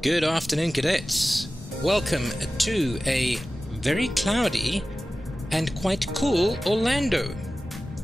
Good afternoon, cadets. Welcome to a very cloudy and quite cool Orlando.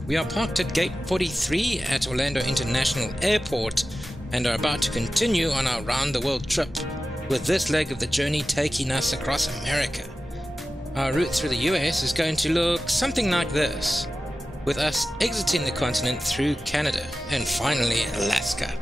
We are parked at gate 43 at Orlando International Airport and are about to continue on our round the world trip, with this leg of the journey taking us across America. Our route through the US is going to look something like this, with us exiting the continent through Canada and finally Alaska.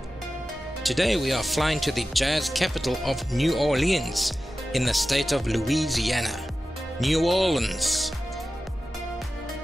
Today we are flying to the jazz capital of New Orleans in the state of Louisiana. New Orleans.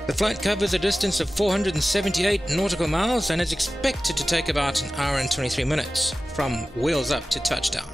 The flight covers a distance of 478 nautical miles and is expected to take about an hour and 23 minutes from wheels up to touchdown.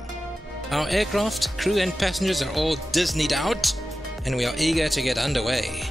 Our aircraft, crew and passengers are all Disneyed out and we are eager to get underway.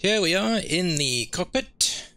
Here we are in the cockpit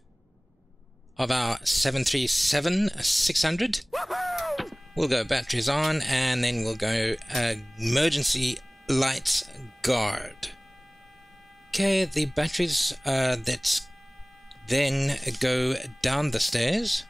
of our 737-600. We'll go batteries on and then we'll go uh, emergency lights guard. Okay, the batteries uh, that then go down the stairs.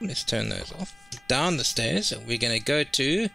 Let's turn those off. Down the stairs, we're going to go to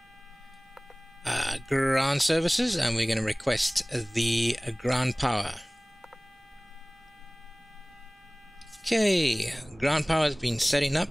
uh, ground services and we're going to request the ground power. Okay, ground power has been setting up.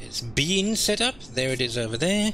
It's being set up. There it is over there.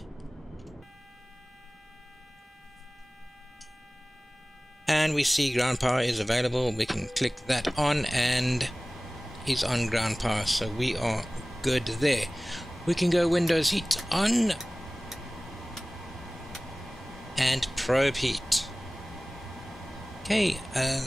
And we see ground power is available. We can click that on and he's on ground power. So we are good there. We can go Windows heat on and probe heat. Okay, and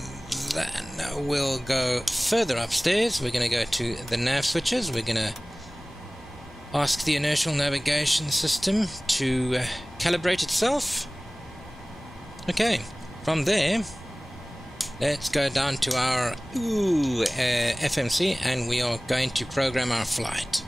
then we'll go further upstairs. We're going to go to the nav switches. We're going to ask the inertial navigation system to uh, calibrate itself. Okay, from there, let's go down to our ooh, uh, FMC and we are going to program our flight.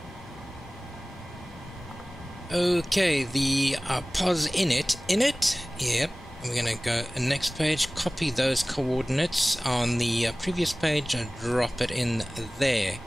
Okay, the uh, pos init, init, yep, we're going to go next page, copy those coordinates on the uh, previous page and drop it in there.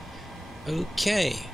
Okay.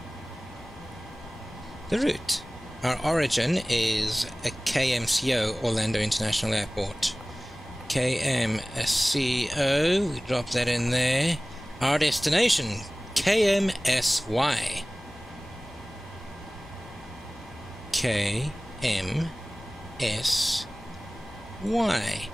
The route. Our origin is a KMCO, Orlando International Airport. KMCO, we drop that in there. Our destination, KMSY. KMS why?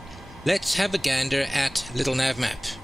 Let's have a gander at Little Navmap.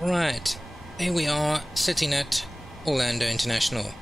Right, here we are sitting at Orlando International.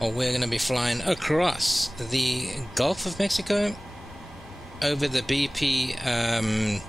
Or we're going to be flying across the Gulf of Mexico over the BP um,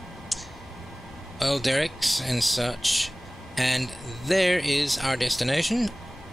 oil derricks and such. And there is our destination,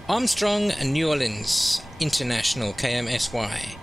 Armstrong, New Orleans International, KMSY.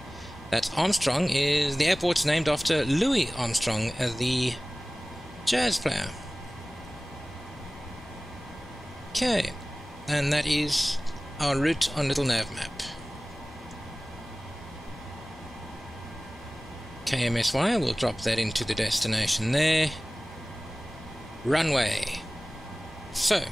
That's Armstrong is the airport's named after Louis Armstrong, uh, the jazz player. Okay, and that is our route on Little Navmap. KMSY, we'll drop that into the destination there. Runway. So,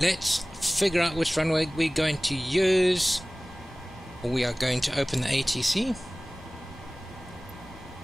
let's figure out which runway we're going to use. We are going to open the ATC.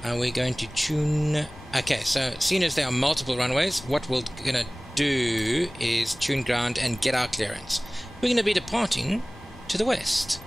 Are we going to tune... Okay, so seeing as there are multiple runways, what we're going to do is tune ground and get our clearance. We're going to be departing to the west.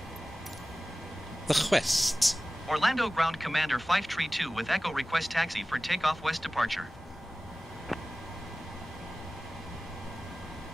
The west. Orlando Ground Commander 532 with Echo request taxi for takeoff west departure.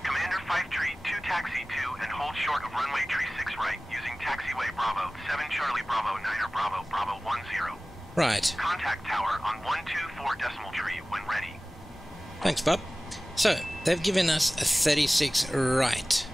Commander 532 taxi 2 and hold short of runway tree 6 right using taxiway Bravo 7 Charlie Bravo Niner Bravo Bravo 10. Right. Contact tower on 124 decimal tree when ready. Thanks, Bob. So, they've given us a 36 right.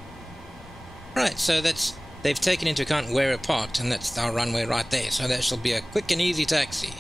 Right, so that's... They've taken into account where we're parked, and that's our runway right there. So that shall be a quick and easy taxi.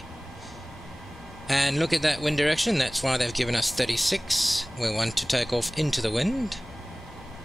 And look at that wind direction, that's why they've given us 36. We want to take off into the wind.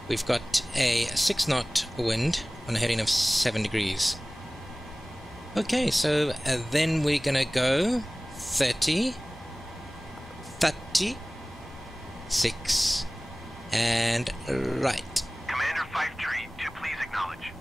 We've got a 6 knot wind on a heading of 7 degrees. Okay, so uh, then we're gonna go 30, 30, 6, and right. Commander Five Tree, to please acknowledge.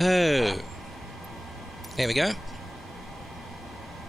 Oh. There we go.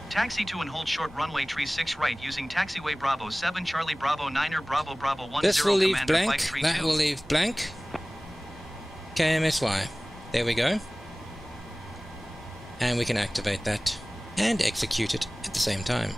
Taxi 2 and hold short runway tree 6 right using taxiway Bravo 7 Charlie Bravo 9er Bravo Bravo 10 This will leave Commander blank. 532. That will leave blank. KMSY. There we go. And we can activate that and execute it at the same time.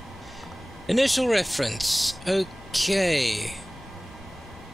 Initial reference. Okay.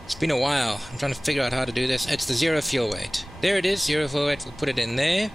It's been a while. I'm trying to figure out how to do this. It's the zero fuel weight. There it is, zero fuel weight. We'll put it in there.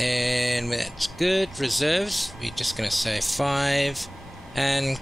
And that's good. Reserves, we're just going to say 5. And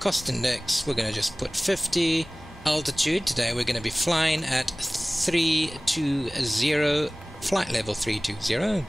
cost index, we're going to just put 50. Altitude, today we're going to be flying at 320, flight level 320.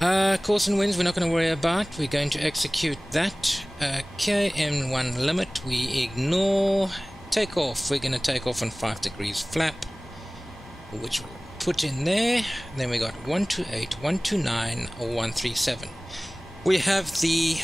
Uh, course and winds we're not going to worry about. We're going to execute that. Okay, M1 limit we ignore. Take off. We're going to take off on 5 degrees flap, which we'll put in there. Then we got 128, 129, or 137. We have the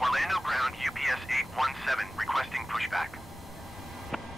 Orlando ground UPS 817 requesting pushback.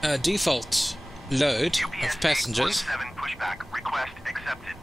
uh, default load UPS of passengers 817 pushback request accepted.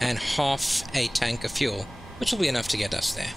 And half a tank of fuel, which will be enough to get us there.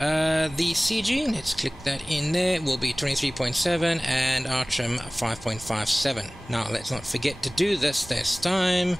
Uh, the CG, let's click that in there, will be 23.7 and trim 5.57. Now let's not forget to do this this time.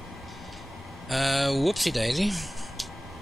Uh, whoopsie daisy.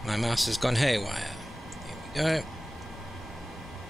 My mouse has gone haywire. There we go.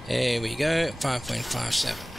There we go, 5.57.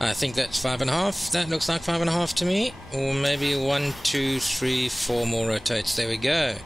I think that's five and a half. That looks like five and a half to me. Or maybe one, two, three, four more rotates. There we go.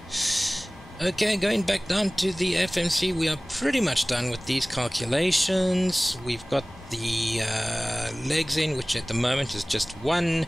Okay, going back down to the FMC, we are pretty much done with these calculations. We've got the uh, legs in, which at the moment is just one.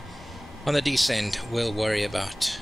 On the descent, we'll worry about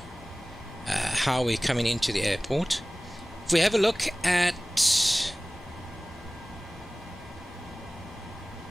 uh, how we're coming into the airport. If we have a look at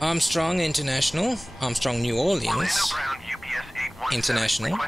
Armstrong International, Armstrong New Orleans, ground UPS 817 International.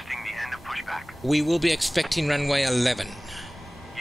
we will be expecting runway 11,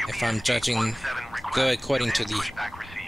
UPS I'm judging go according to the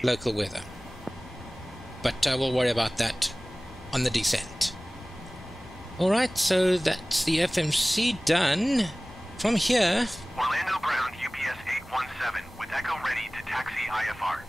local weather. But uh, we'll worry about that on the descent. Alright, so that's the FMC done. From here, Orlando ground UPS 817 with Echo ready to taxi IFR.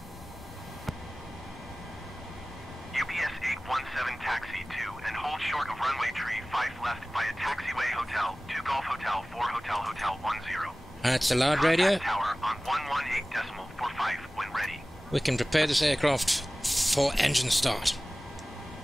UPS 817 taxi 2 and hold short of runway tree 5 left via taxiway hotel 2 Golf Hotel 4 Hotel Hotel 10. that's a loud Contact radio. tower on 118 decimal 45 when ready. We can prepare this aircraft for engine start.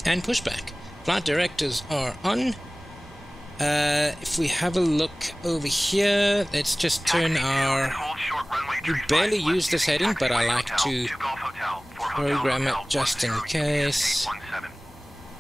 And pushback. Flight directors are on. Uh, if we have a look over here, let's just turn our we barely use this heading, but I like to 2 Golf Hotel 4 Hotel program it just in case.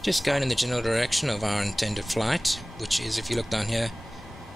just going in the general direction of our intended flight, which is, if you look down here,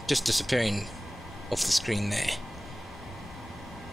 just disappearing off the screen there.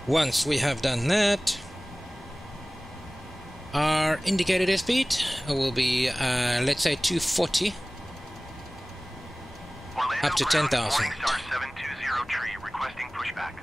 Once we have done that, our indicated airspeed will be, uh, let's say, 240. Up to 10,000. Morningstar 720 tree requesting pushback.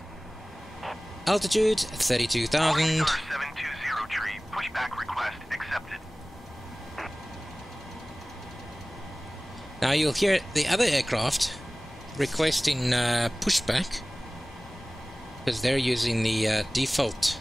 Altitude 32,000. Morningstar 720 tree pushback request accepted. Now you'll hear the other aircraft requesting uh, pushback because they're using the uh, default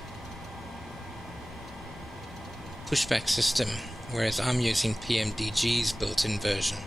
pushback system, whereas I'm using PMDG's built-in version.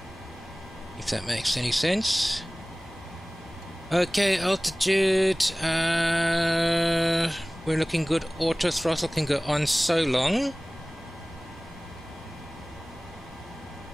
If that makes any sense. Okay, altitude. Uh, we're looking good. Auto throttle can go on so long.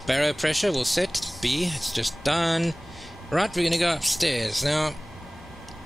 Baro pressure will set B. It's just done. Right, we're gonna go upstairs now.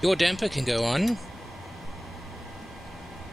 Yaw damper can go on.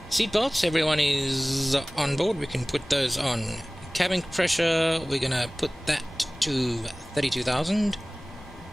Seatbelts, everyone is on board. We can put those on. Cabin pressure, we're gonna put that to 32,000.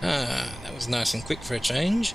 Ah, that was nice and quick for a change.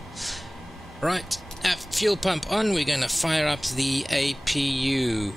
Right, at fuel pump on, we're gonna fire up the APU.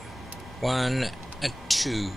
One, a two.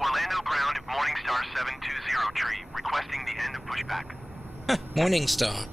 Orlando ground Morningstar 720 tree, requesting the end of pushback. Morningstar.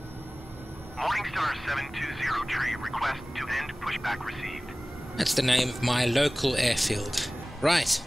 Morningstar 720 tree, request to end pushback received. That's the name of my local airfield. Right.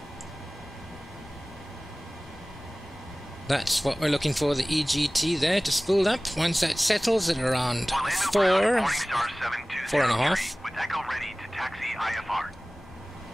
That's what we're looking for, the EGT there to spool up. Once that settles at around Orlando four, ground Morningstar 720 four and a half. with echo ready to taxi IFR.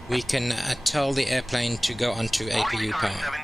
we can uh, tell the airplane to go onto APU power.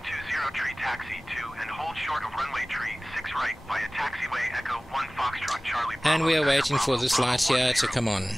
720 tree taxi 2 and hold short of runway tree 6 right via taxiway echo 1 Foxtrot Charlie Bravo. And we are waiting for this light here to come on.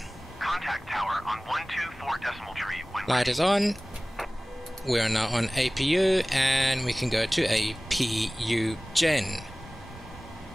Contact tower on 124 decimal tree when Light is on. We are now on APU and we can go to APU Gen.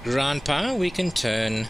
Ground power we can turn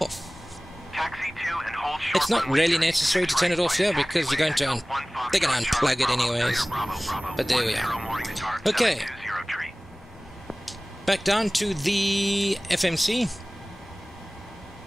off. Taxi 2 and hold short It's not really necessary to turn it off here because you're going to they're gonna unplug it anyways. But there we are. Okay. 720 tree. Back down to the FMC.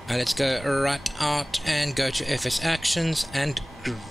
Uh, let's go right out and go to FS Actions and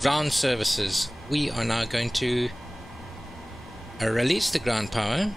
Ground Services. We are now going to uh, release the ground power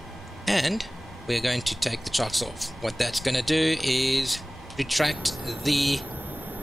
and we're going to take the chocks off. What that's going to do is retract the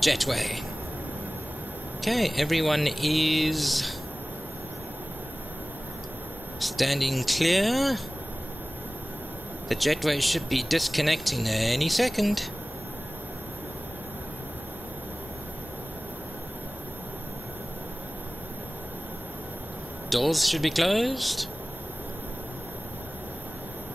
jetway. Okay, everyone is standing clear. The jetway should be disconnecting any second. Doors should be closed.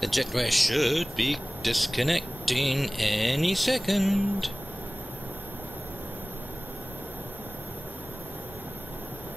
The jetway should be disconnecting any second.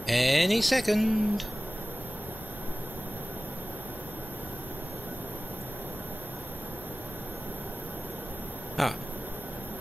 Any second.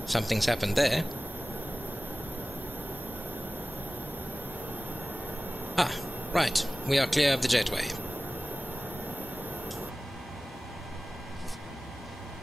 Something's happened there. Ah, right. We are clear of the jetway.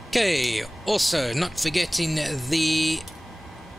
Okay, also not forgetting the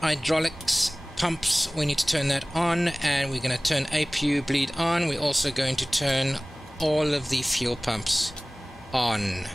hydraulics pumps. We need to turn that on and we're going to turn APU bleed on. We're also going to turn all of the fuel pumps on.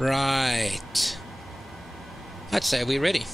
Right. I'd say we're ready.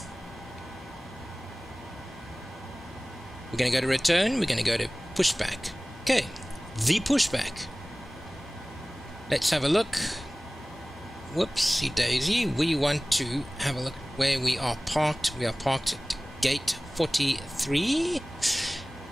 We're going to go to return. We're going to go to pushback. Okay, the pushback. Let's have a look. Whoopsie daisy. We want to have a look where we are parked. We are parked at gate 43.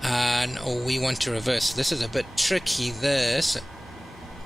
And oh, we want to reverse. This is a bit tricky there. So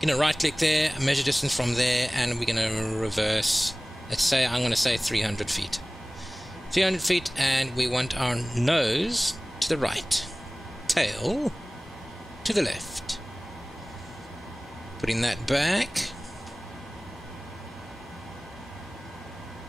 to right click there, measure distance from there, and we're going to reverse. Let's say, I'm going to say 300 feet. 300 feet, and we want our nose to the right, tail to the left. Putting that back.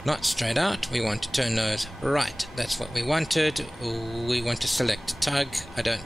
Not straight out, we want to turn nose right. That's what we wanted. We want to select tug. I don't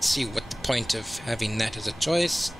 see what the point of having that as a choice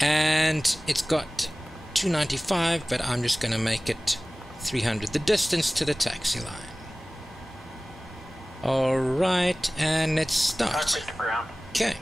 and it's got 295 but I'm just going to make it 300 the distance to the taxi line. Alright and let's start. Contact to ground. okay.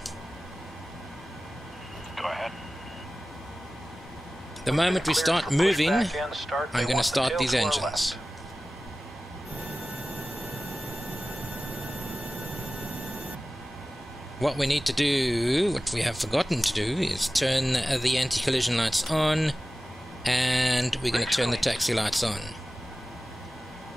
Go ahead. the moment we start moving I'm going to start these engines. what we need to do, what we have forgotten to do, is turn the anti-collision lights on, and we're going to turn the taxi lights on.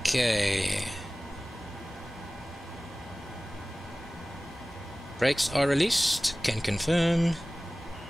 Okay. Brakes are released, can confirm.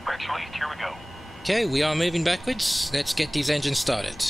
Brakes released, here we go. Okay, we are moving backwards. Let's get these engines started.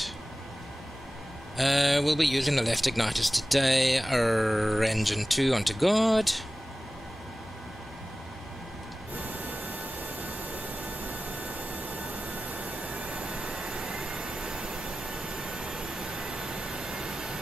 Uh, we'll be using the left igniters today. Our engine 2 onto guard.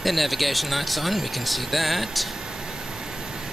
The navigation lights on, we can see that.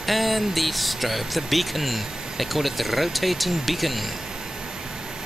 And the strobe, the beacon. They call it the rotating beacon.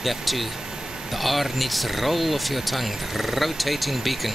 You have to... The R needs to roll off your tongue. The rotating beacon.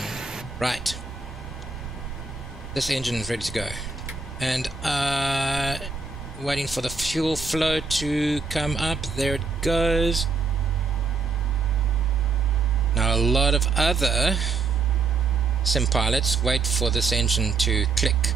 Right. This engine is ready to go. And, uh... waiting for the fuel flow to come up. There it goes. Now a lot of other sim pilots wait for this engine to click.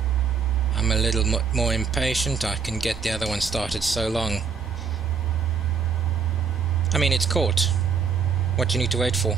I'm a little more impatient. I can get the other one started so long. I mean, it's caught. What do you need to wait for?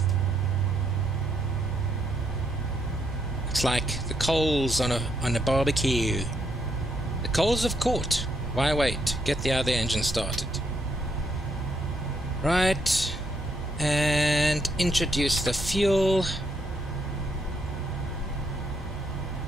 It's like the coals on a on a barbecue. The coals have caught. Why wait? Get the other engine started. Right. And introduce the fuel.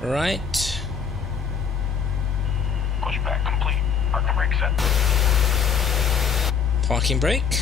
Right. Pushback complete. Parking brake set. Parking brake.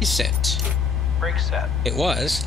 Is set. Brake set. It was.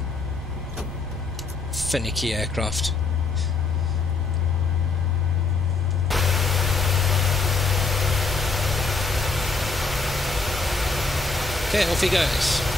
Finicky aircraft. Okay, off he goes.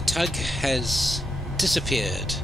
The tug has disappeared.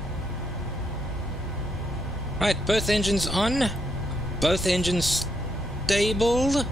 Right, both engines on. Both engines stable.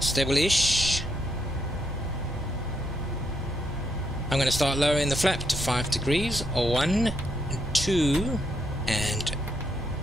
Stable-ish. I'm going to start lowering the flap to 5 degrees. One, two, and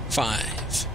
5.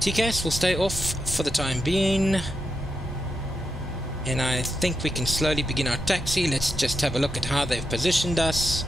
TCAS will stay off for the time being. And I think we can slowly begin our taxi. Let's just have a look at how they've positioned us.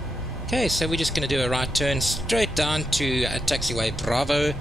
Okay, so we're just going to do a right turn straight down to uh, taxiway Bravo.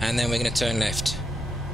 And then we're going to turn left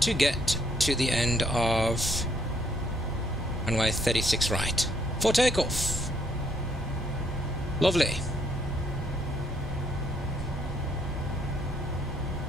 to get to the end of runway 36 right for takeoff. Lovely.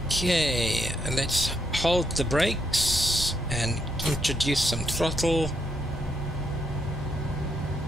Okay, let's hold the brakes and introduce some throttle.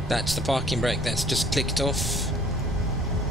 That's the parking brake that's just clicked off.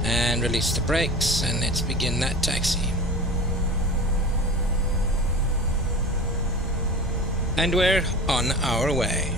And release the brakes and let's begin that taxi. And we're on our way.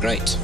Great.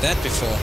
That before.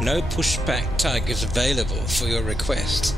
No pushback tug is available for your request.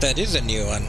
That is a new one.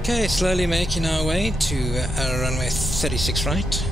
Okay, slowly making our way to uh, runway 36 right.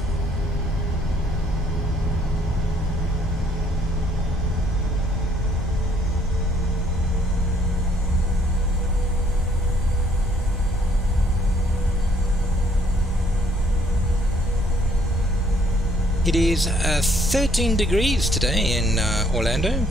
It is uh, 13 degrees today in uh, Orlando.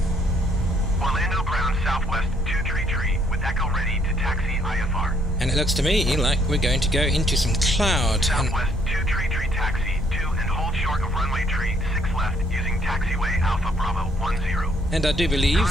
Orlando ground southwest 233 with echo ready to taxi IFR. And it looks to me like we're going to go into some cloud. And Southwest 233 taxi to and hold short of runway tree 6 left using taxiway Alpha Bravo 10. And I do believe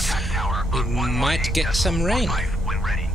we might get some rain. when ready.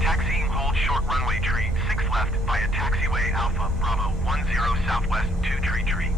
Taxiing hold short runway tree 6 left via taxiway Alpha Bravo 10 southwest 2 tree tree.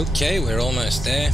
Okay, we're almost there.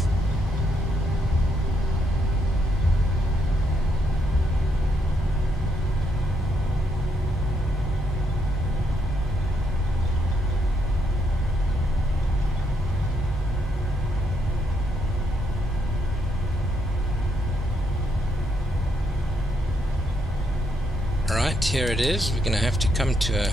Right, here it is. We're gonna have to come to a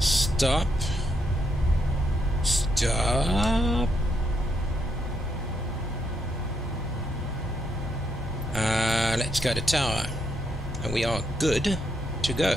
stop. Stop. Uh, let's go to tower. And we are good to go.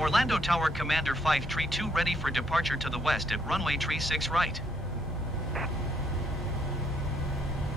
Orlando Tower Commander 5 Tree 2 ready for departure to the west at runway tree 6 right.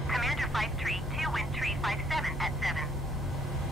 Commander 53, 2 wind tree 57 at 7.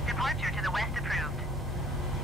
Departure to the west approved.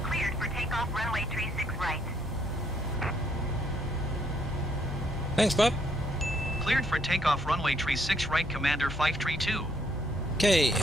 Cleared for takeoff runway tree 6 right. Thanks, Bob. Cleared for takeoff runway tree 6 right Commander 5 Tree 2. Okay.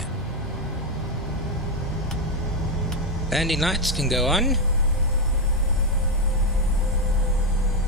Landing lights can go on.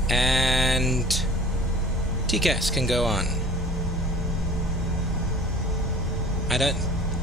And TCAS can go on. I don't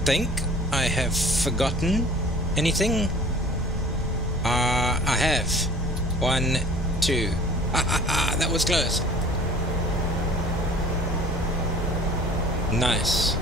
think I have forgotten anything. Uh, I have. One, two. Ah, ah, ah, that was close. Nice.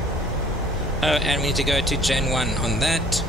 Oh, and we need to go to Gen 1 on that.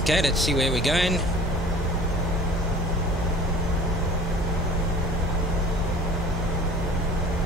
Okay, let's see where we're going.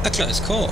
A close call.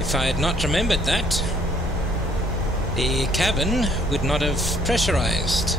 If I had not remembered that, the cabin would not have pressurized.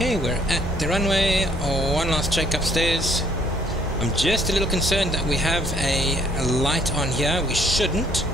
Okay, we're at the runway. Oh, one last check upstairs. I'm just a little concerned that we have a, a light on here. We shouldn't.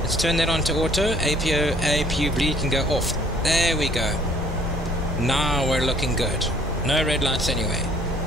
Let's turn that on to auto. APO, APU bleed can go off. There we go. Now we're looking good. No red lights anyway.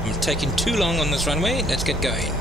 I'm taking too long on this runway. Let's get going.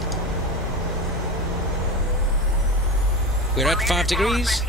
We're at 5 degrees.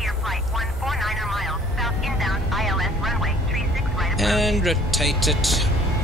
And rotate it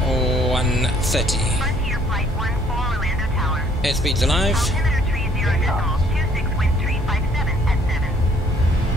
130. Frontier flight 14 Orlando Tower. Airspeed's alive. Altimeter tree 0 decimal 26 wind tree 57 7.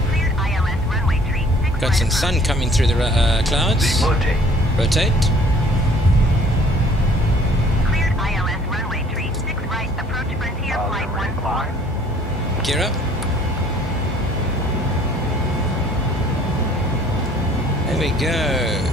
Cleared ILS runway tree 6 Got some sun coming through the uh, clouds. Rotate. Cleared ILS runway tree 6 right approach frontier flight 14. Gear up. There we go.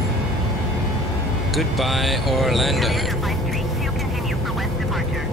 Goodbye, Orlando. Commander 53, 2 continue for west departure.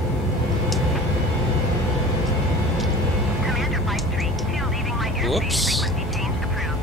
Commander 53, 2 leaving my airspace Whoops. frequency change approved.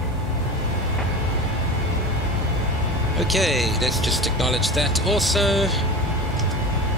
Okay, let's just acknowledge that also.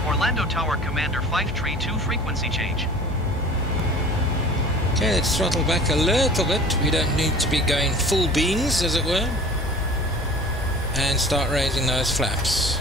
Orlando Tower Commander 5 Tree 2 frequency change. Okay, let's throttle back a little bit. We don't need to be going full beans, as it were. And start raising those flaps.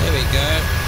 There we go.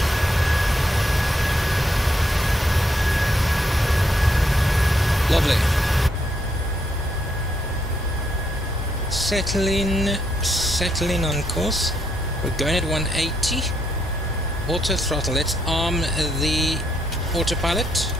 Lovely. Settling, settling on course. We're going at 180. Auto throttle. Let's arm the autopilot.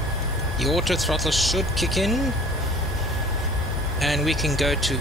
The auto throttle should kick in. And we can go to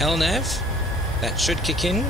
LNAV. That should kick in.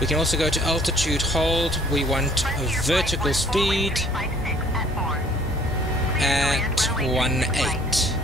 We can also go to altitude hold. We want flight vertical speed wind tree 56 at 4. Cleared at land runway tree 6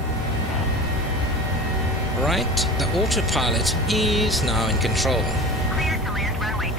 right. 1.8. right, the autopilot is now in control.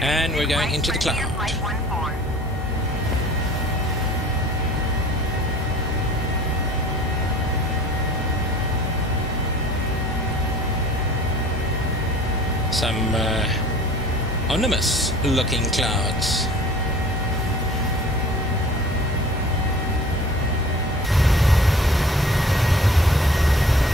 And we're going into the cloud. of Flight 14. Some uh, ominous looking clouds.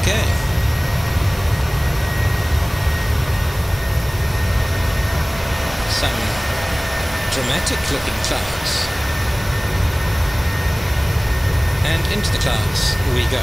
Okay. Some clouds. And into the clouds we go.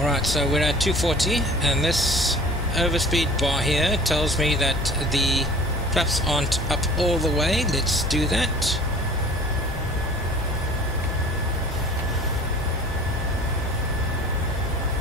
Alright, so we're at 240 and this overspeed bar here tells me that the flaps aren't up all the way. Let's do that.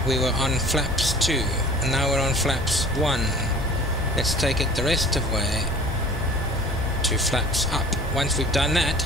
We were on flaps 2 and now we're on flaps 1. Let's take it the rest of the way to flaps up. Once we've done that,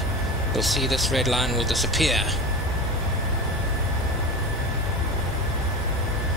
you'll see this red line will disappear.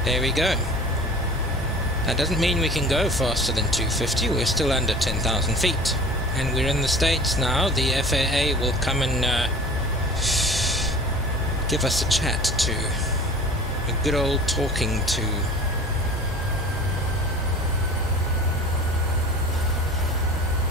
There we go. That doesn't mean we can go faster than 250, we're still under 10,000 feet. And we're in the States now, the FAA will come and uh, give us a chat to. A good old talking to.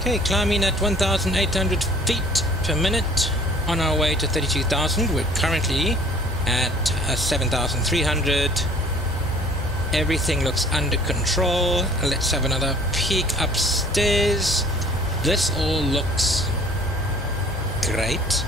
Okay, climbing at 1,800 feet per minute on our way to 32,000. We're currently at uh, 7,300. Everything looks under control. Let's have another peek upstairs. This all looks great.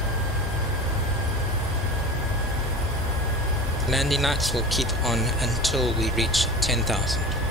Landing lights will keep on until we reach 10,000.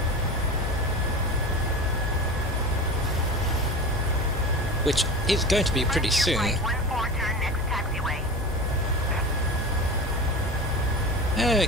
Which is going to be pretty soon. Flight 14, turn next taxiway.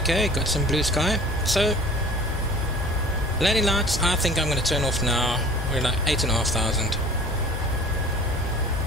Okay, got some blue sky. So, landing lights, I think I'm going to turn off now. We're like 8,500.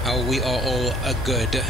Oh, we are all a good.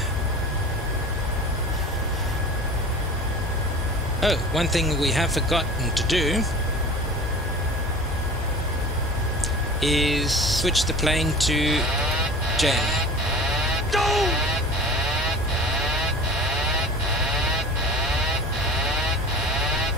Oh, one thing we have forgotten to do is switch the plane to Gen.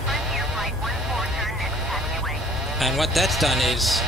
Frontier Flight 14, turn next taxiway. And what that's done is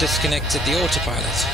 disconnected the autopilot.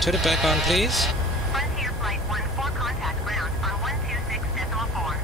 Turn it back on, please. Frontier Flight 14, contact ground on 126.4.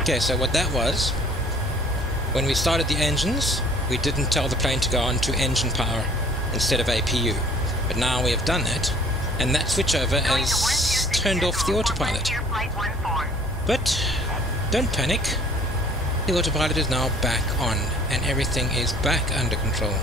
Okay, so what that was, when we started the engines, we didn't tell the plane to go on to engine power instead of APU. But now we have done it, and that switchover has turned off the autopilot. Frontier Flight 14. But don't panic. The autopilot is now back on, and everything is back under control.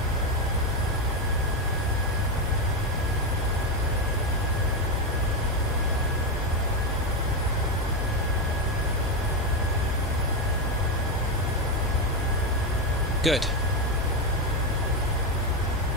Good.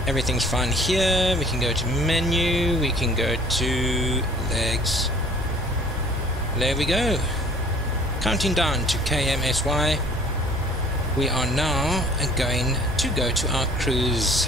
Everything's fine here. We can go to menu. We can go to legs. There we go. Counting down to KMSY. We are now going to go to our cruise.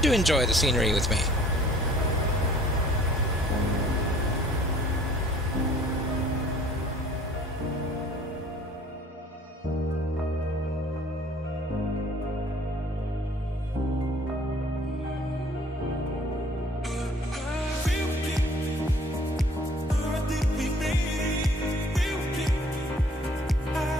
Do enjoy the scenery with me.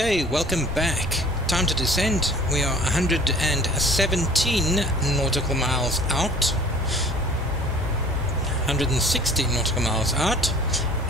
Okay, welcome back. Time to descend. We are 117 nautical miles out. 160 nautical miles out.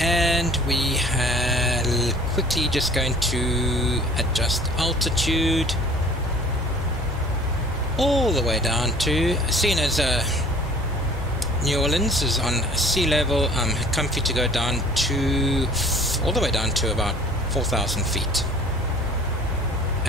And we are quickly just going to adjust altitude all the way down to, seeing as uh, New Orleans is on sea level, I'm comfy to go down to, all the way down to about 4,000 feet.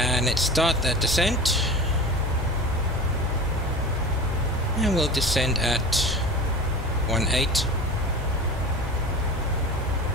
And let's start that descent. And we'll descend at 1.8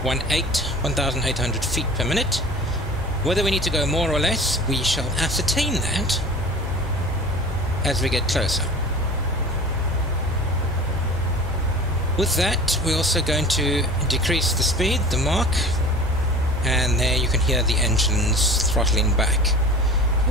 1.8 1,800 feet per minute. Whether we need to go more or less, we shall ascertain that as we get closer. With that, we're also going to decrease the speed, the mark, and there you can hear the engines throttling back.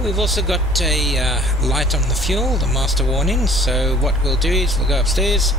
We've also got a uh, light on the fuel, the master warning, so what we'll do is we'll go upstairs.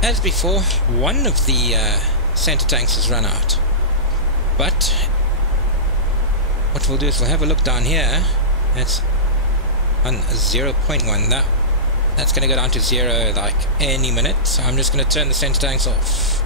As before, one of the uh, center tanks has run out. But, what we'll do is we'll have a look down here. That's on 0.1. That, that's going to go down to 0 like any minute, so I'm just going to turn the center tanks off.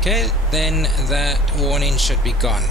Okay, then that warning should be gone.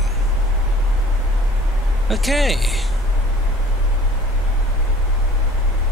Okay.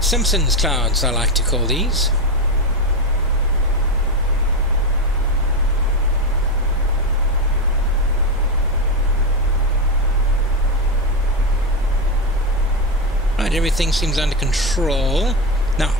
Simpsons clouds, I like to call these. Right, everything seems under control. Now,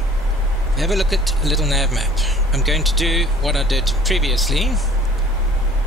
have a look at a Little Navmap. I'm going to do what I did previously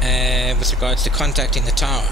uh, with regards to contacting the tower.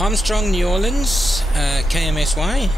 Armstrong, New Orleans, uh, KMSY,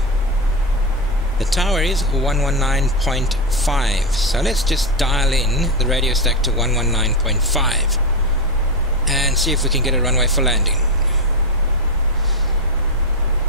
the tower is 119.5, so let's just dial in the radio stack to 119.5 and see if we can get a runway for landing.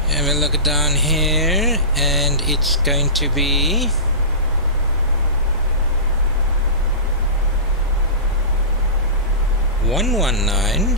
Have a look down here, and it's going to be one one nine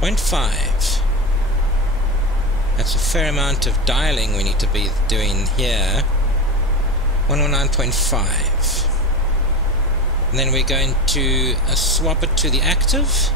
point five. That's a fair amount of dialing we need to be doing here. 119.5. And then we're going to uh, swap it to the active.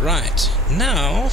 Right, now,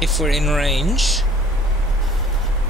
if we're in range,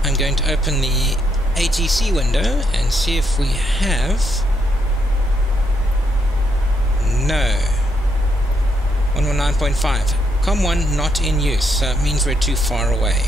I'm going to open the ATC window and see if we have... No. 119.5. COM1 not in use, so it means we're too far away.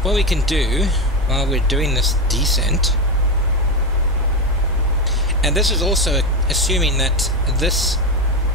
What we can do while we're doing this descent, and this is also assuming that this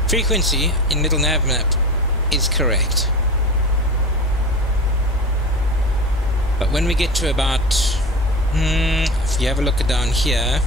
frequency in Little Navmap is correct. But when we get to about, hmm, if you have a look down here,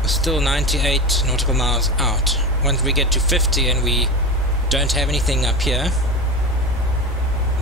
we're still 98 nautical miles out. Once we get to 50 and we don't have anything up here,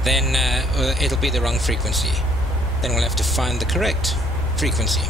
then uh, it'll be the wrong frequency. Then we'll have to find the correct frequency.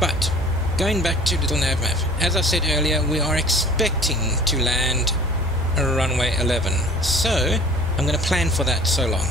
But, going back to Little Navmap, as I said earlier, we are expecting to land runway 11. So, I'm going to plan for that so long.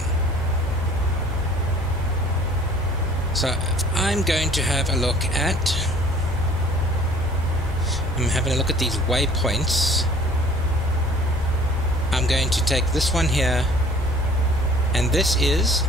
So I'm going to have a look at... I'm having a look at these waypoints. I'm going to take this one here, and this is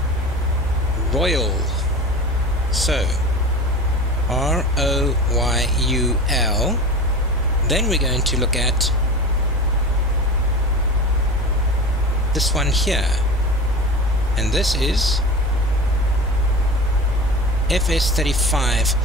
Royal. So, R-O-Y-U-L. Then we're going to look at this one here. And this is FS35.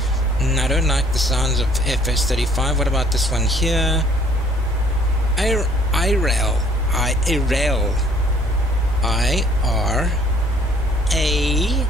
I don't like the sounds of FS35. What about this one here? I IRAL. I IRAL. I R A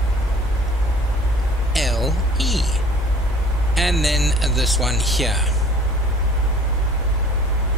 L E. And then this one here.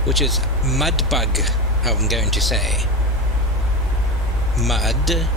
Which is Mudbug, I'm going to say. Mud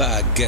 bug.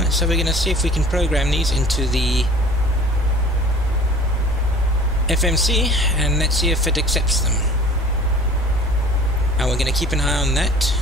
Right, so we're going to see if we can program these into the FMC and let's see if it accepts them. And we're going to keep an eye on that.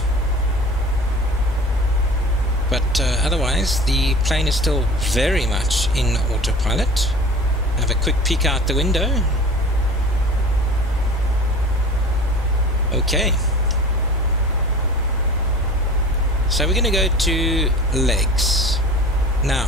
But uh, otherwise, the plane is still very much in autopilot. Have a quick peek out the window. Okay. So we're going to go to legs. Now,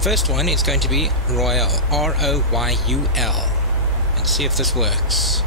first one is going to be Royal, R-O-Y-U-L. Let's see if this works.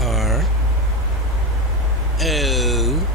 R O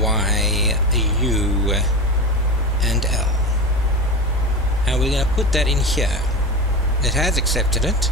Y U and L. Now we're going to put that in here. It has accepted it.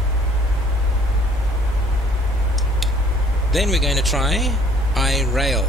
Then we're going to try iRail.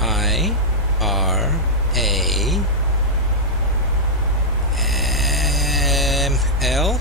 I R A M L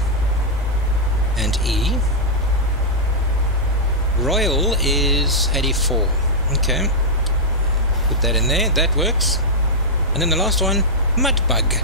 and E. Royal is 84. Okay. Put that in there. That works. And then the last one, Mudbug.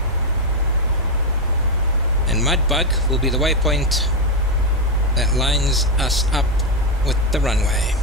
And Mudbug will be the waypoint that lines us up with the runway.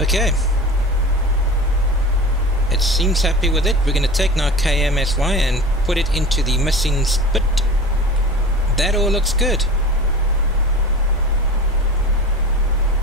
Okay. It seems happy with it. We're going to take now KMSY and put it into the missing spit. That all looks good.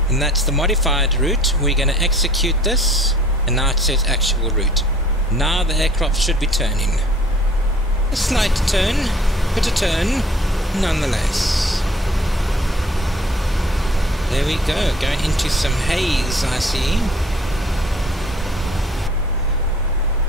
And that's the modified route. We're going to execute this. And now it says actual route. Now the aircraft should be turning. A slight turn, but a turn nonetheless. There we go, going into some haze, I see.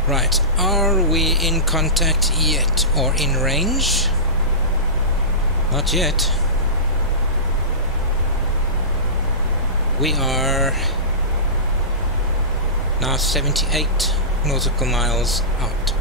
Right, are we in contact yet, or in range? Not yet. We are now 78 nautical miles out.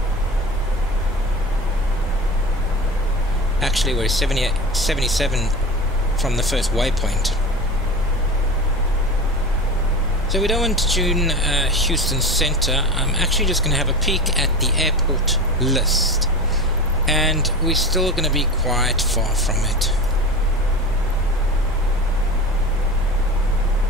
Actually, we're 78, 77 from the first waypoint. So we don't want to tune uh, Houston Center. I'm actually just going to have a peek at the airport list. And we're still going to be quite far from it.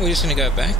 We're just going to go back.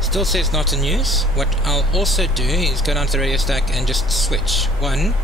Still says not in use. What I'll also do is go down to the radio stack and just switch. One,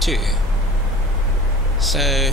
two. So,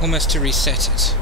almost to reset it.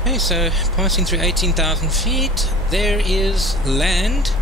Okay, so passing through 18,000 feet, there is land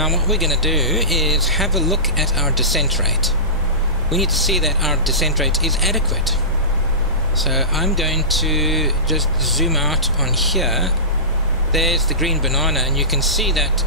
Now what we're going to do is have a look at our descent rate. We need to see that our descent rate is adequate. So I'm going to just zoom out on here. There's the green banana and you can see that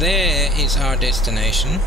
there is our destination.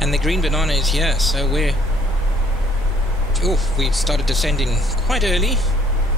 And the green banana is here, so we're... Oh, we started descending quite early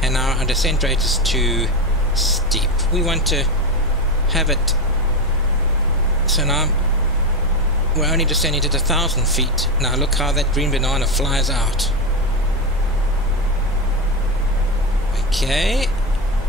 and our descent rate is too steep. We want to have it so now we're only descending to the thousand feet. Now look how that green banana flies out. Okay,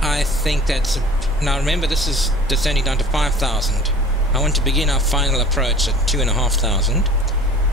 I think that's... Now remember this is descending down to 5,000. I want to begin our final approach at 2,500.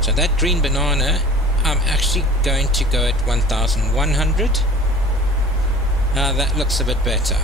So that green banana, I'm actually going to go at 1,100. Uh, that looks a bit better.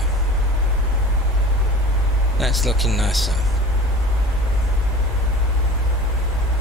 That's looking nicer.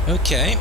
Okay.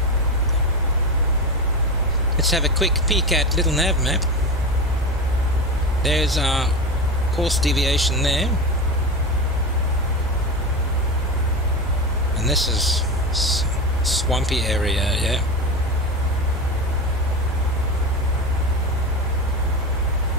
Let's have a quick peek at Little Navmap. There's our course deviation there. And this is swampy area, yeah.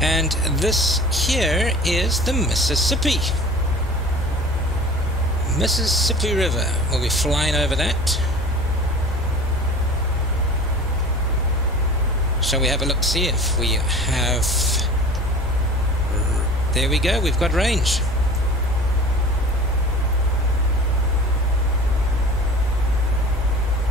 And this here is the Mississippi. Mississippi River. We'll be flying over that. Shall we have a look, to see if we have... There we go, we've got range.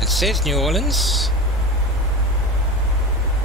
It says New Orleans.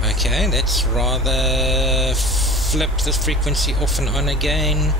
Okay, let's rather flip this frequency off and on again.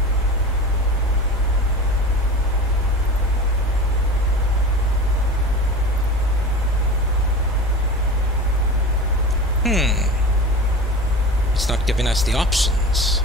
Hmm. It's not giving us the options.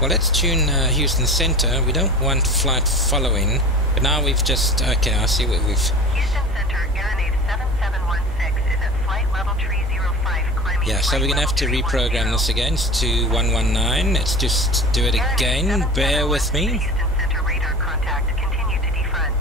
Well, let's tune uh, Houston Center. We don't want flight following. But now we've just... Okay, I see what we've... Houston Center, Aeronave 7716 is at flight level 305, climbing Yeah, so we're going to have to reprogram this again It's to 119. Let's just do it again. Bear with me. Houston Center radar contact, continue to defront.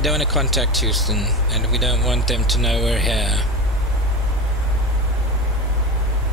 We don't want to contact Houston, and we don't want them to know we're here.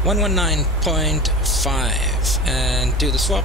119.5 and do the swap.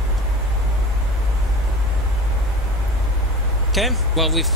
Okay, well we've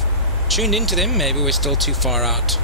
tuned into them, maybe we're still too far out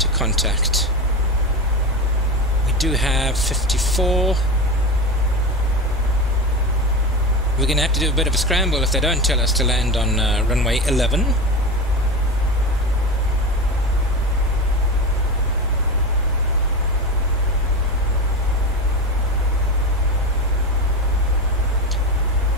to contact. We do have 54. We're going to have to do a bit of a scramble if they don't tell us to land on uh, runway 11.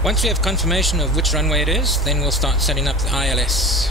Once we have confirmation of which runway it is, then we'll start setting up the ILS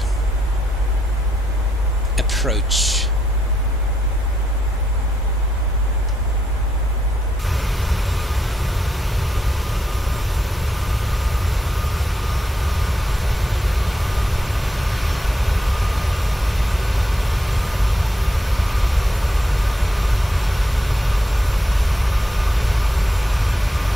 approach.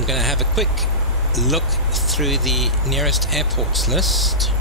I'm going to have a quick look through the nearest airports list.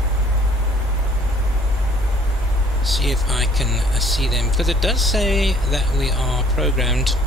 See if I can uh, see them, because it does say that we are programmed,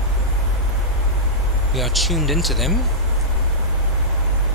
we are tuned into them.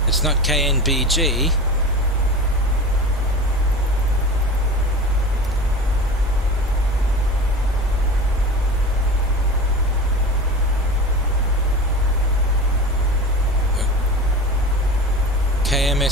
It's not KNBG.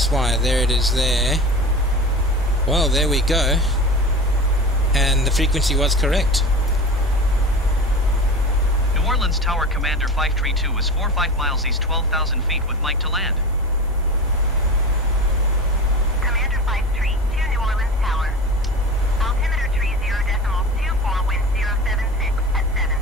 KMSY, there it is there. Well, there we go. And the frequency was correct. New Orleans Tower Commander 532 is 45 miles east 12,000 feet with Mike to land. Commander 53 to New Orleans Tower. Altimeter 30 decimal 24 wind 076 at 7.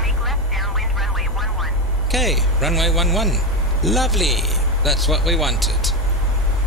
Make left downwind runway 11. Okay, runway 11. Lovely. That's what we wanted.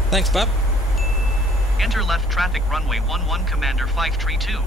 Thanks, bub. Enter left traffic runway 11 Commander 532.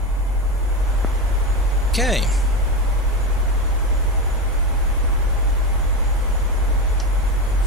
Okay.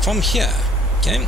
From here, okay,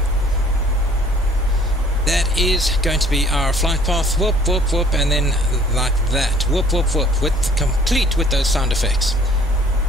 that is going to be our flight path, whoop, whoop, whoop, and then like that, whoop, whoop, whoop, with complete with those sound effects.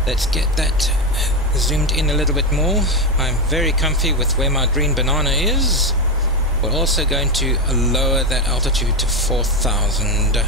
Let's get that zoomed in a little bit more. I'm very comfy with where my green banana is. We're also going to lower that altitude to 4,000.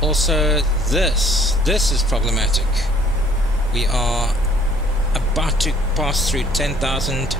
Also, this, this is problematic. We are about to pass through 10,000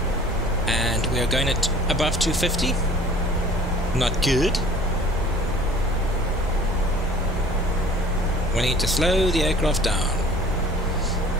and we are going at above 250. Not good. We need to slow the aircraft down.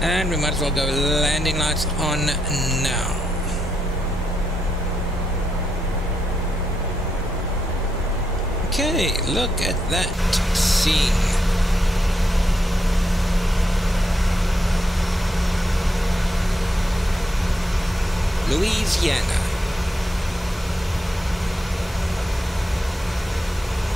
And we might as well go landing lights on now. Okay, look at that scene. Louisiana.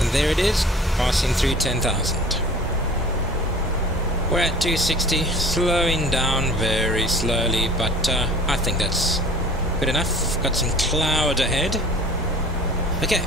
And there it is, passing through 10,000. We're at 260, slowing down very slowly, but uh, I think that's good enough. Got some cloud ahead. Okay.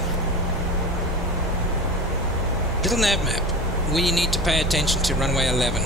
Little Navmap. We need to pay attention to runway 11.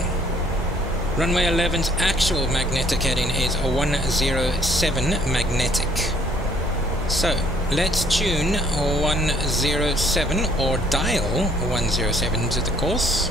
Runway 11's actual magnetic heading is a 107 magnetic. So, let's tune 107 or dial 107 to the course.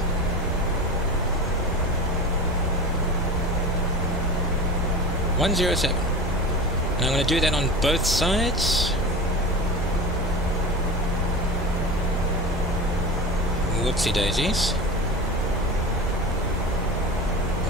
One zero seven. And I'm going to do that on both sides. Whoopsie daisies.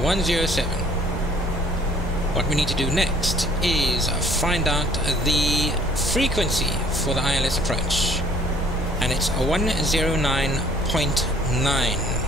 107. What we need to do next is find out the frequency for the ILS approach. And it's 109.9.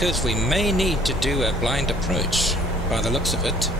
because we may need to do a blind approach by the looks of it.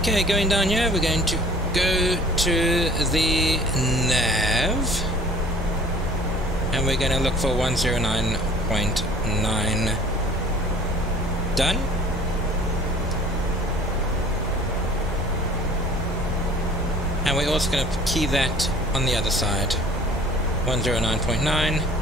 Okay, going down here, we're going to go to the nav. And we're going to look for 109.9 done? And we're also going to key that on the other side. 109.9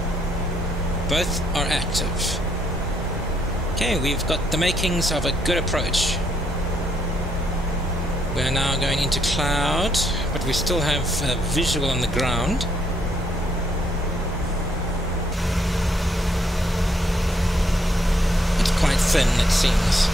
both are active. Okay, we've got the makings of a good approach. We are now going into cloud, but we still have a visual on the ground. It's quite thin, it seems.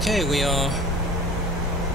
Okay, we are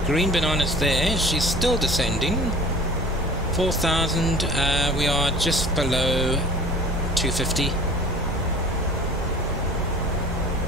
Green banana's there. She's still descending. 4,000. Uh, we are just below 250.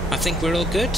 I think we're all good.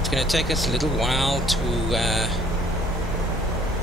It's going to take us a little while to uh,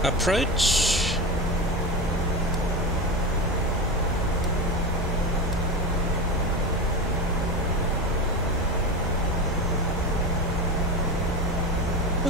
approach.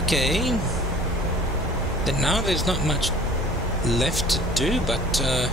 Okay. Then now there's not much left to do but uh,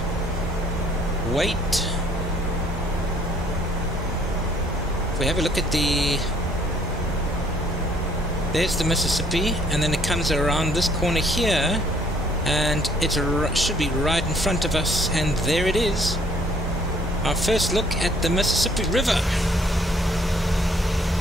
wait. If we have a look at the... There's the Mississippi and then it comes around this corner here and it should be right in front of us and there it is. Our first look at the Mississippi River.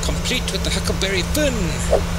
Complete with the Huckleberry Finn.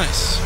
Nice.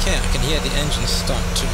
Okay, I can hear the engine start to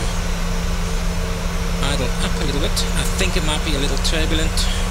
idle up a little bit. I think it might be a little turbulent.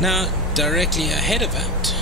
Now, directly ahead of it,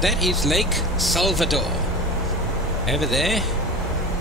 that is Lake Salvador. Over there,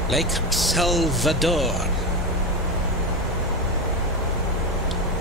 Lake Salvador.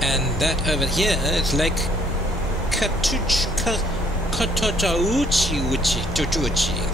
And that over here is Lake Katotauchi,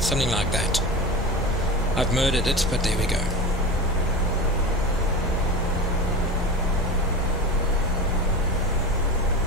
something like that. I've murdered it, but there we go.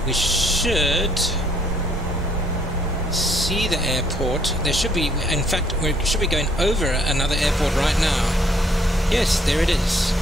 we should see the airport. There should be, in fact, we should be going over another airport right now. Yes, there it is.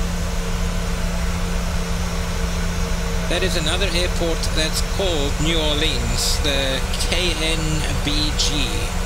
That is another airport that's called New Orleans, the KNBG.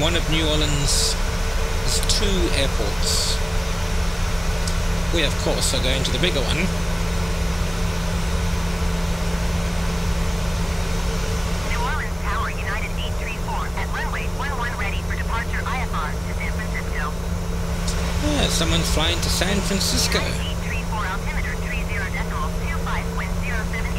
one of New Orleans' two airports. We, of course, are going to the bigger one. New Orleans Tower, United 834, at runway 11 ready for departure IFR to San Francisco. Yeah, someone's flying to San Francisco. United 834, altimeter 30 decimal 25, wind 078 at 8.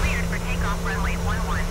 Cleared for takeoff runway 11.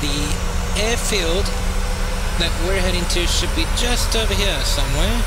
The airfield that we're heading to should be just over here somewhere.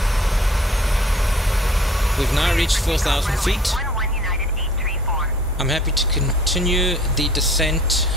We've now reached 4,000 feet. 11 United 834. I'm happy to continue the descent.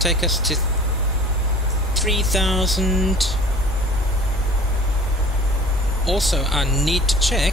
Take us to 3,000. Also, I need to check,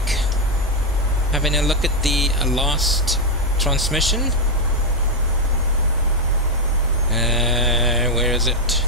having a look at the last transmission. Uh, where is it?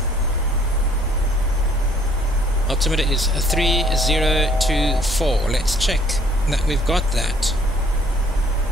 Altimeter is 3024. Let's check that we've got that.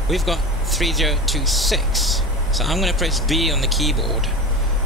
We've got 3026. So I'm going to press B on the keyboard,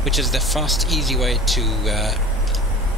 which is the fast, easy way to. Uh,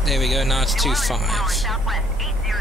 there we go. Now it's New Orleans Tower, Southwest 800,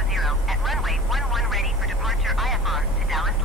at runway 11 ready for departure IFR to Dallas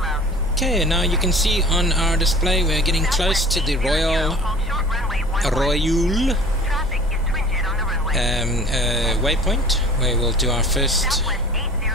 Okay, now you can see on our display we're getting close to the Royal Hold short runway 11. Royal Traffic is twin jet on the runway. um, uh, waypoint, where we'll do our first. Right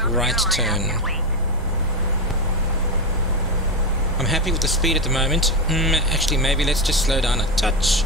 right turn. I'm happy with the speed at the moment. Mm, actually, maybe let's just slow down a touch.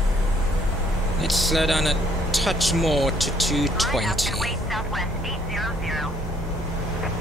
Let's slow down a touch more to Line up and 220. Quite Southwest 800.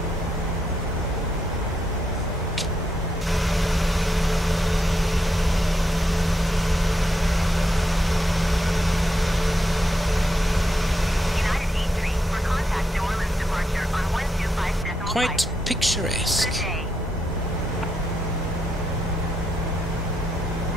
United 83 for contact New Orleans departure on 125 decimal Quite five. picturesque. Good day.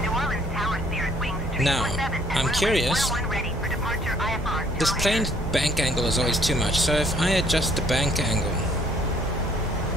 New Orleans Tower Spirit Wings Now, I'm curious. 11 ready for departure IFR. This plane's bank angle is always too much, so if I adjust the bank angle,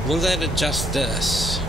will that adjust this?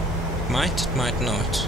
Might, might not.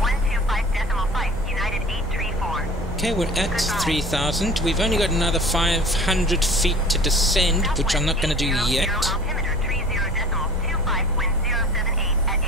125 decimal 5, United 834. Okay, we're at 3000. We've only got another 500 feet to descend, which I'm not going to do yet. Altimeter 30 decimal 25, wind 078 at 8.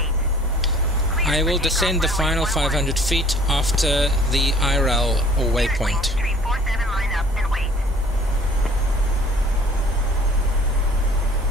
Clear I will descend the final 500 feet after the IRL waypoint. Spirit Wings 347 line up and wait.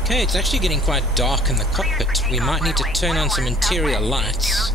Okay, it's actually getting quite dark in the cockpit. We might need to turn on some interior lights.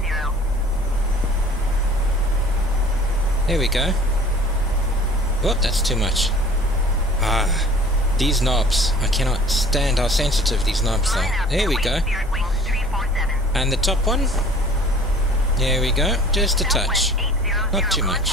There we go. Whoop, that's too much. Ah, these knobs. I cannot stand how sensitive these knobs are. There we go. And the top one? There we go. Just a touch. Not too much.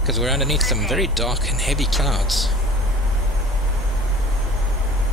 Because we're underneath some very dark and heavy clouds.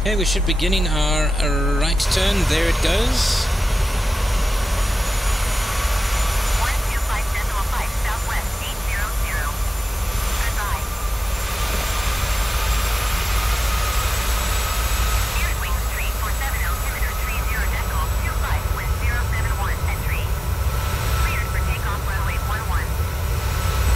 Okay, we should be beginning our right turn. There it goes.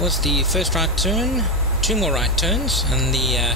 That was the first right turn. Two more right turns, and the uh,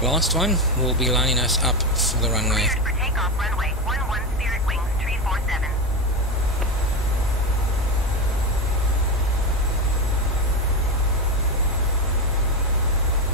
last one will be lining us up for the runway. For takeoff runway 11 Spirit Wings 347.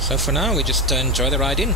So for now, we just uh, enjoy the ride in.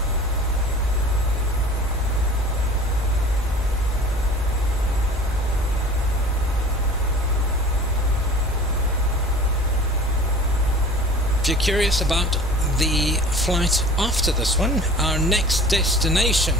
Curious about the flight after this one, our next destination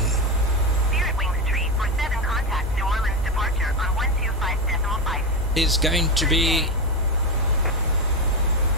Spirit Wings 347 contact New Orleans departure on 125 decimal 5. is going to be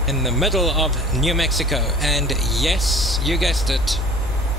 in the middle of New Mexico. And yes, you guessed it,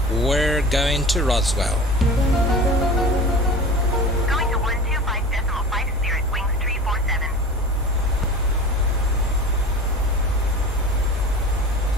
we're going to Roswell.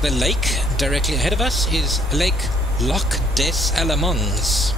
the lake. Directly ahead of us is Lake Lac des Allemands.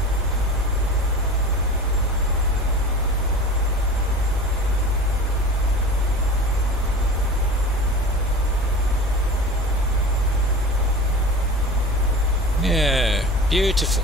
Yeah, beautiful.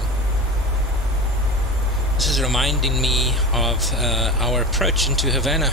This is reminding me of uh, our approach into Havana.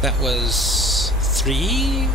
That was three,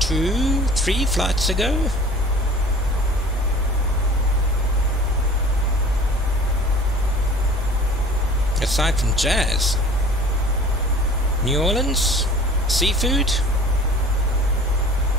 two, three flights ago. Aside from jazz, New Orleans, seafood,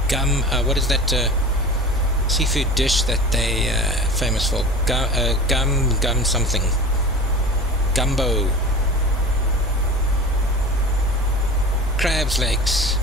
gum. Uh, what is that uh, seafood dish that they uh, famous for? Uh, gum, gum something. Gumbo. Crab's legs.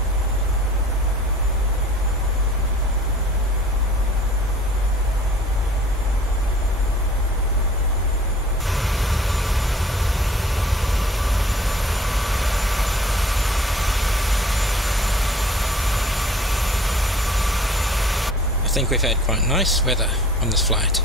I think we've had quite nice weather on this flight.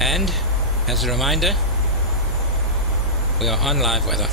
And, as a reminder, we are on live weather.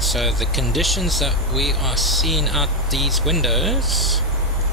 So the conditions that we are seeing out these windows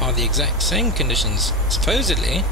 are the exact same conditions, supposedly,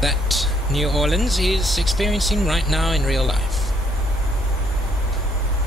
that New Orleans is experiencing right now in real life.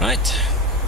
Right,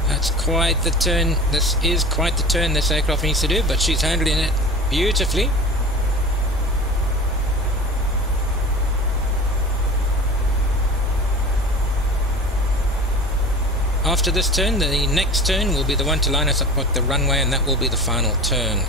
that's quite the turn, this is quite the turn this aircraft needs to do, but she's handling it beautifully. After this turn, the next turn will be the one to line us up with the runway and that will be the final turn.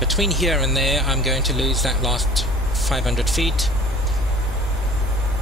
Between here and there, I'm going to lose that last 500 feet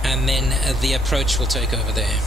and then uh, the approach will take over there.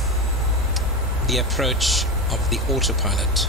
The approach of the autopilot.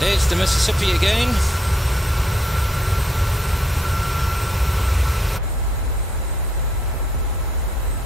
There's the Mississippi again.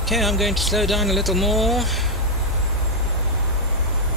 Okay, I'm going to slow down a little more.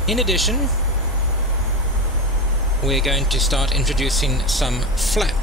In addition, we're going to start introducing some flap.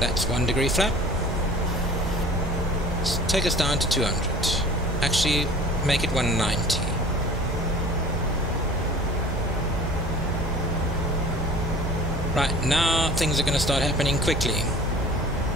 That's one degree flap. Let's take us down to 200. Actually, make it 190. Right, now things are going to start happening quickly.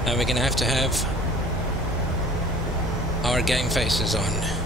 And we're going to have to have our game faces on.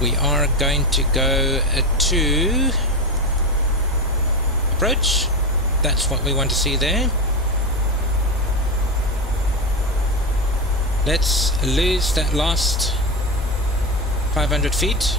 We are going to go uh, to approach. That's what we want to see there. Let's lose that last 500 feet.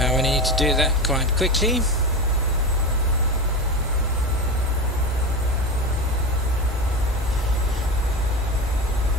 And we need to do that quite quickly.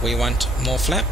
We want more flap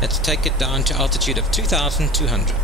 Let's take it down to altitude of 2,200.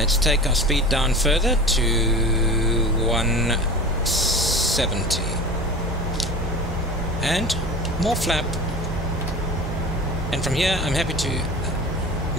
Let's take our speed down further to 170. And more flap. And from here, I'm happy to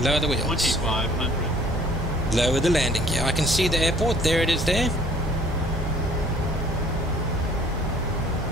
lower the wheels. 2500. Lower the landing gear. I can see the airport. There it is there.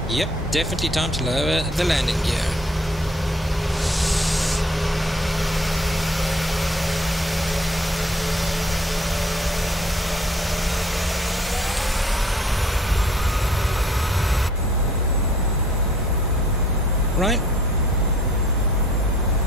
Yep, definitely time to lower the landing gear. Right.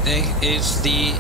There is the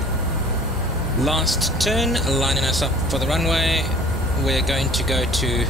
last turn, lining us up for the runway. We're going to go to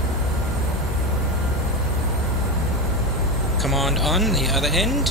command on the other end.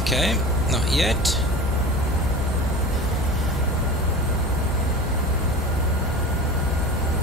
Okay, not yet.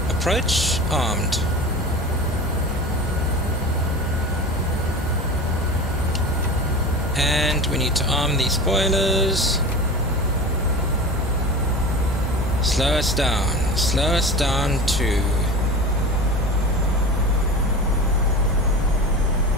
Approach armed. And we need to arm these spoilers. Slow us down. Slow us down to one.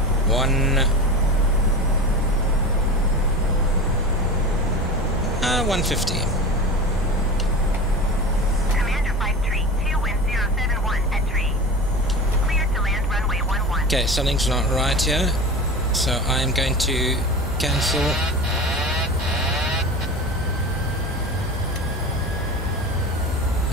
Uh, 150. Commander 53, 2 wind 071 at tree. Cleared to Uh, land runway 11. Okay, something's not right here. So I'm going to cancel.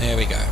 There we go.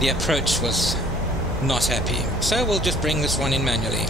The approach was not happy. So we'll just bring this one in manually.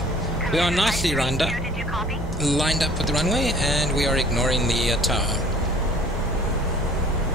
We are nicely 532, lined up, Did you copy? lined up with the runway, and we are ignoring the uh, tower.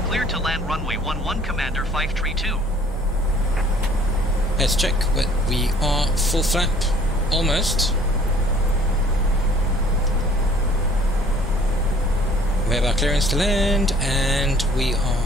Clear to land runway 11 Commander 532. Let's check. We are full flap, almost. We have our clearance to land, and we are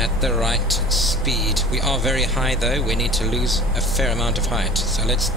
at the right speed. We are very high though, we need to lose a fair amount of height. So let's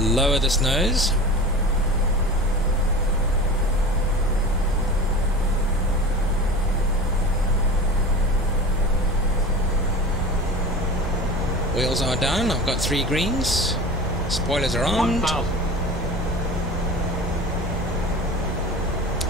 lower this nose. Wheels are down, I've got three greens. Spoilers are. 1000.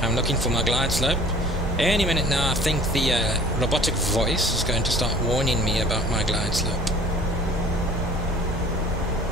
I'm looking for my glide slope. Any minute now, I think the uh, robotic voice is going to start warning me about my glide slope.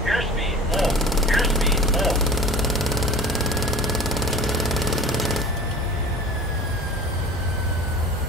Airspeed full. Airspeed full.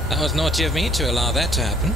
That was naughty of me to allow that to happen.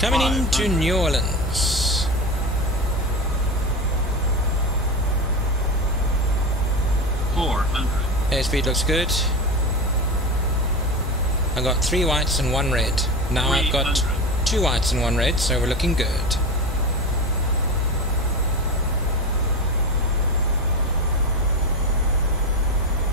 Coming into New Orleans. Four hundred. Airspeed looks good. I've got three whites and one red. Now I've got two whites and one red, so we're looking good.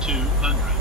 Two hundred.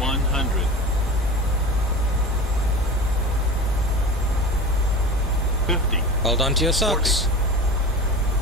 One hundred. Fifty. Hold on to your socks.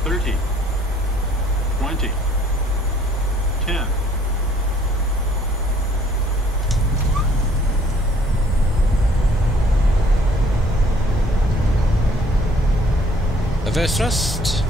Thirty. Twenty. Ten. Reverse thrust.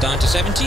Down to 70.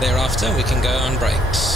Thereafter, we can go on brakes.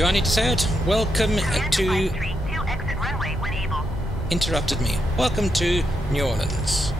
Do I need to say it? Welcome to 53, 2 exit runway when able. interrupted me. Welcome to New Orleans.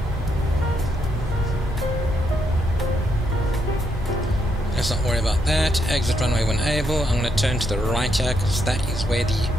Let's not worry about that. Exit runway when able. I'm going to turn to the right here because that is where the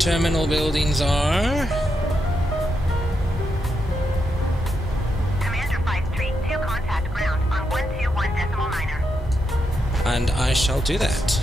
terminal buildings are. Commander 53, 2 contact ground on 121 decimal niner. And I shall do that.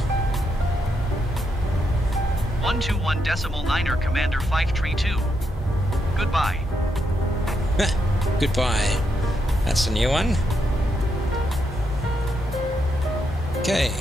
Decimal niner Commander 532. Goodbye. Goodbye. That's a new one. Okay.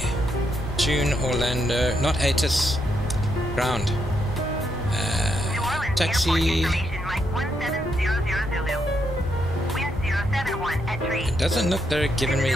June Orlando. Not Atis. Ground. New Uh, Orleans taxi. Airport information Mike 1700 Zulu. Wind 071. It doesn't look they're giving me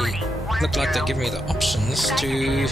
look like they're giving me the options to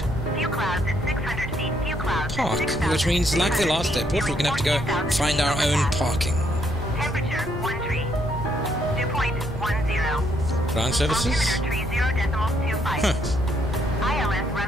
which means like the last airport, we're gonna have to go find our own parking. Temperature 1 tree. Dew point 10. Ground services. Altimeter tree 0 decimal 25. Huh.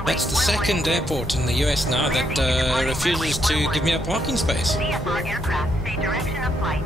That's the second airport in the US now that uh, refuses to give me a parking space. VFR aircraft say direction of flight.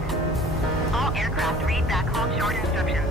All aircraft read back hold short instructions.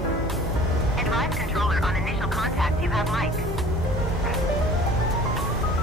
Advise controller on initial contact you have Mike.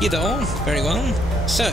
Either or, very well. So,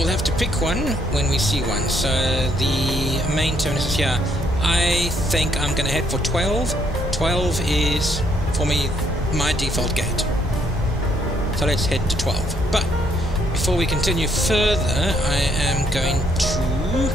I will have to pick one when we see one. So, the main terminus is here. I think I'm going to head for 12. 12 is, for me, my default gate. So let's head to 12. But, before we continue further, I am going to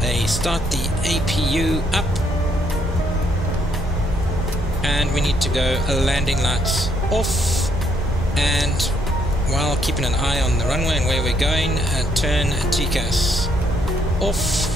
a start the APU up and we need to go landing lights off and while keeping an eye on the runway and where we're going uh, turn TCAS off.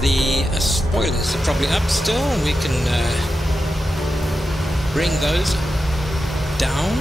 The uh, spoilers are probably up still we can uh, bring those down.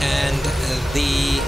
And uh, the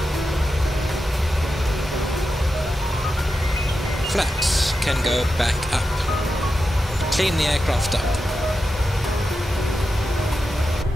flaps can go back up. Clean the aircraft up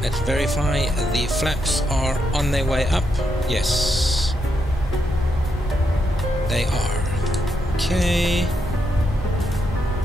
let's verify the flaps are on their way up. Yes. They are. Okay.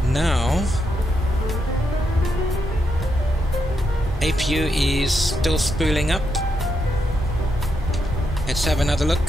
Now APU is still spooling up. Let's have another look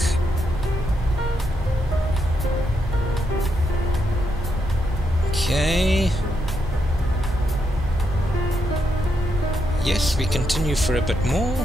yes we continue for a bit more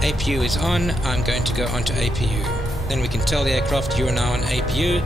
APU is on, I'm going to go onto APU. Then we can tell the aircraft you are now on APU.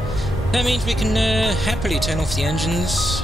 That means we can uh, happily turn off the engines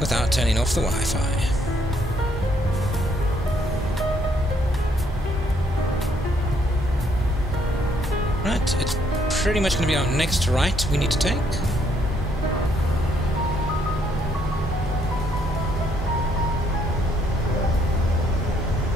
without turning off the Wi-Fi. Pretty much going to be our next right we need to take.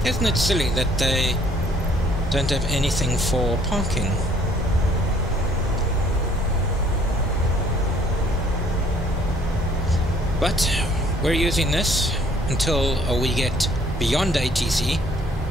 Isn't it silly that they don't have anything for parking? But we're using this until we get beyond ATC.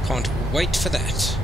Can't wait for that.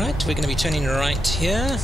Right, we're going to be turning right here.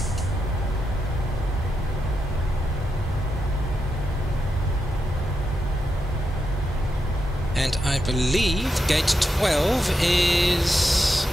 And I believe gate 12 is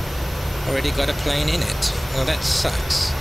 already got a plane in it. Well, that sucks.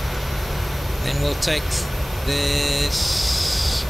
Then we'll take this...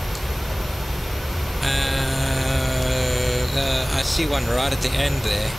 Uh, uh, I see one right at the end there.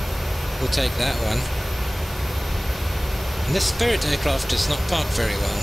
We'll take that one. This Spirit aircraft does not park very well.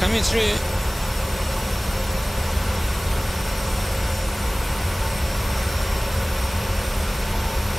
Coming through.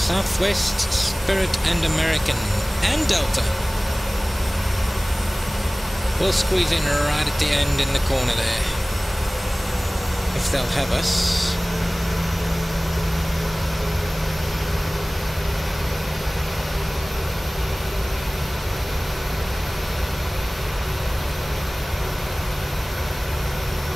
Southwest, Spirit and American, and Delta. We'll squeeze in right at the end in the corner there. If they'll have us.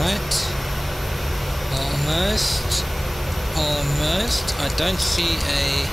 Right. Almost. Almost. I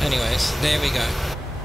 a... Anyways, there we go.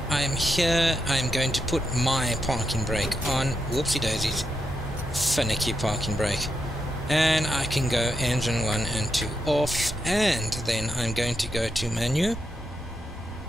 I am here. I'm going to put my parking brake on. Whoopsie daisies. Finicky parking brake. And I can go engine 1 and 2 off. And then I'm going to go to menu.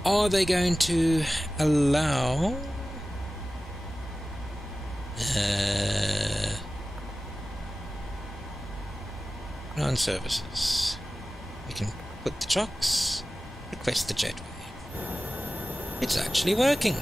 Are they going to allow... Uh... Ground Put the trucks, request the jetway. It's actually working.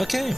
Okay.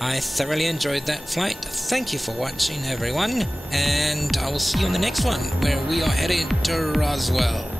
I thoroughly enjoyed that flight. Thank you for watching, everyone, and I will see you in the next one, where we are headed to Roswell.